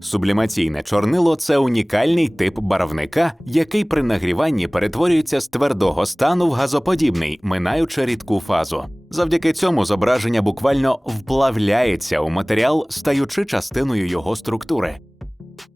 Сублімаційне чорнило це унікальний тип барвника, який при нагріванні перетворюється з твердого стану в газоподібний, минаючи рідку фазу. Завдяки цьому зображення буквально вплавляється у матеріал, стаючи частиною його структури.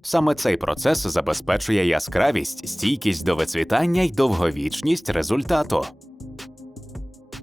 Саме цей процес забезпечує яскравість, стійкість до вицвітання й довговічність результату.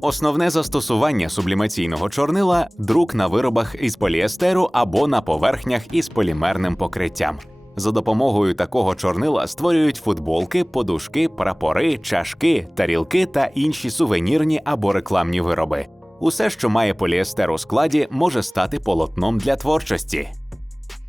Основне застосування сублімаційного чорнила друк на виробах із поліестеру або на поверхнях із полімерним покриттям. За допомогою такого чорнила створюють футболки, подушки, прапори, чашки, тарілки та інші сувенірні або рекламні вироби. Усе, що має поліестер у складі, може стати полотном для творчості.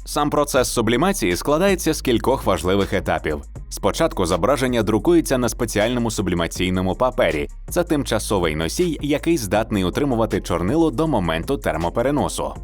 Сам процес сублімації складається з кількох важливих етапів. Спочатку зображення друкується на спеціальному сублімаційному папері. Це тимчасовий носій, який здатний утримувати чорнило до моменту термопереносу.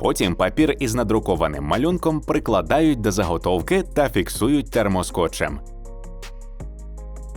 Потім папір із надрукованим малюнком прикладають до заготовки та фіксують термоскотчем.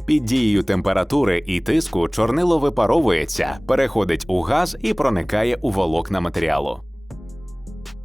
Під дією температури і тиску чорнило випаровується, переходить у газ і проникає у волокна матеріалу.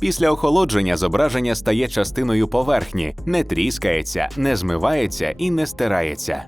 Після охолодження зображення стає частиною поверхні, не тріскається, не змивається і не стирається.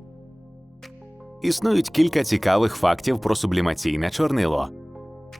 Існують кілька цікавих фактів про сублімаційне чорнило.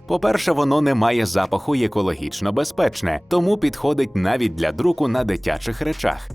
По-перше, воно не має запаху і екологічно безпечне, тому підходить навіть для друку на дитячих речах.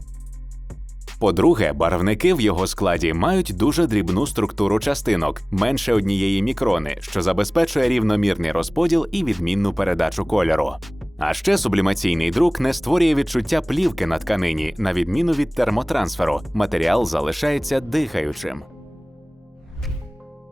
По-друге, барвники в його складі мають дуже дрібну структуру частинок, менше однієї мікрони, що забезпечує рівномірний розподіл і відмінну передачу кольору. А ще сублімаційний друк не створює відчуття плівки на тканині, на відміну від термотрансферу, матеріал залишається дихаючим.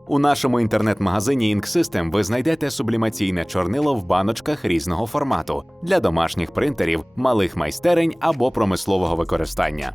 У нашому інтернет-магазині Ink System ви знайдете сублімаційне чорнило в баночках різного формату для домашніх принтерів, малих майстерень або промислового використання.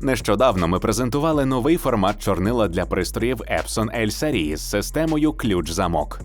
Нещодавно ми презентували новий формат чорнила для пристроїв Epson L серії з системою ключ-замок.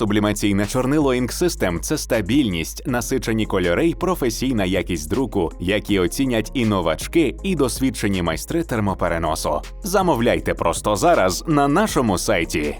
Сублімаційне чорнило Ink System – це стабільність, насичені кольори й професійна якість друку, які оцінять і новачки, і досвідчені майстри термопереносу. Замовляйте просто зараз на нашому сайті.